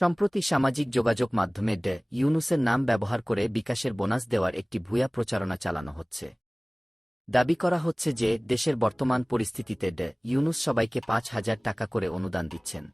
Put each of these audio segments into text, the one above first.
সম্প্রতি সামাজিক যোগাযোগ মাধ্যমে ডে ইউনুসের নাম ব্যবহার করে বিকাশের বোনাস দেওয়ার একটি ভূয়া প্রচারণা চালানো হচ্ছে। দাবি করা হচ্ছে যে দেশের বর্তমান পরিস্থিতিতে ডে ইউনুস সবাইকে পাঁচ হাজার টাকা করে অনুদান দিচ্ছেন।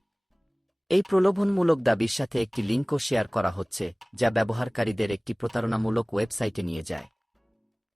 এই প্রলোভনমূলক দাবির সাথে একটি লিঙ্কও শেয়ার করা হচ্ছে, যা ব্যবহারকারীদের একটি প্রতারণামূলক ওয়েবসাইটে নিয়ে যায়।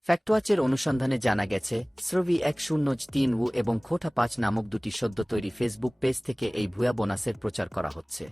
ফ্যাক্টওয়াচের অনুসন্ধানে জানা গেছে শ্রবি এক শূন্য তিন উ এবং খোটা পাঁচ নামক দুটি সদ্য তৈরি ফেসবুক পেজ থেকে এই ভুয়া বোনাসের প্রচার করা হচ্ছে।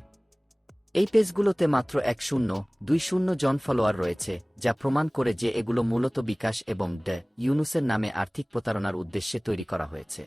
এই পেজগুলোতে মাত্র এক শূন্য, দুই শূন্য জন ফলোয়ার রয়েছে, যা প্রমাণ করে যে এগুলো মূলত বিকাশ এবং ডে, ইউনুসের নামে আর্থিক প্রতারণার উদ্দেশ্যে তৈরি করা হয়েছে।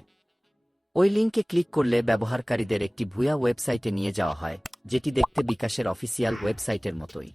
ওই লিঙ্কে ক্লিক করলে ব্যবহারকারীদের একটি ভুয়া ওয়েবসাইটে নিয়ে যাওয়া হয়, যেটি দেখতে বিকাশের অফিসিয়াল ওয়েবসাইটের মতোই।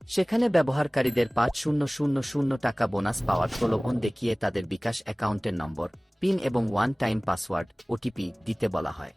সেখানে ব্যবহারকারীদের পাঁচ শূন্য শূন্য শূন্য টাকা বোনাস পাওয়ার প্রলোভন দেখিয়ে তাদের বিকাশ অ্যাকাউন্টের নম্বর, পিন এবং ওয়ান টাইম পাসওয়ার্ড, ওটিপি দিতে বলা হয়।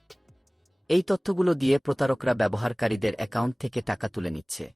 এই তথ্যগুলো দিয়ে প্রতারকরা ব্যবহারকারীদের অ্যাকাউন্ট থেকে টাকা তুলে নিচ্ছে।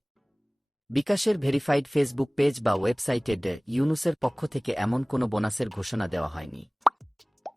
বিকাশের ভেরিফাইড ফেসবুক পেজ বা ওয়েবসাইটে ডে ইউনুসের পক্ষ থেকে এমন কোনো বোনাসের ঘোষণা দেওয়া হয়নি।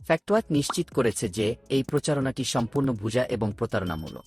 ফ্যাক্টওয়াত নিশ্চিত করেছে যে এই প্রচারণাটি সম্পূর্ণ ভুজা এবং প্রতারণামূলক।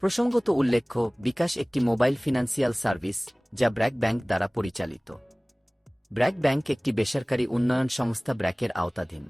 প্রসঙ্গত উল্লেখ্য, বিকাশ একটি মোবাইল ফিনান্সিয়াল সার্ভিস যা ব্র্যাক ব্যাংক দ্বারা পরিচালিত। ব্র্যাক ব্যাংক একটি বেসরকারি উন্নয়ন সংস্থা ব্র্যাকের আওতাধীন।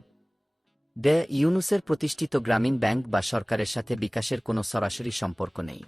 ডে ইউনুসের প্রতিষ্ঠিত গ্রামীণ ব্যাংক বা সরকারের সাথে বিকাশের কোনো সরাসরি সম্পর্ক নেই।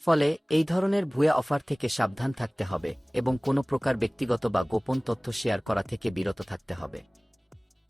ফলে, এই ধরনের ভুয়া অফার থেকে সাবধান থাকতে হবে এবং কোনো প্রকার ব্যক্তিগত বা গোপন তথ্য শেয়ার করা থেকে বিরত থাকতে হবে।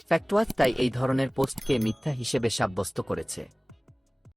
ফ্যাক্টওয়াজ তাই এই ধরনের পোস্টকে মিথ্যা হিসেবে সাব্যস্ত করেছে।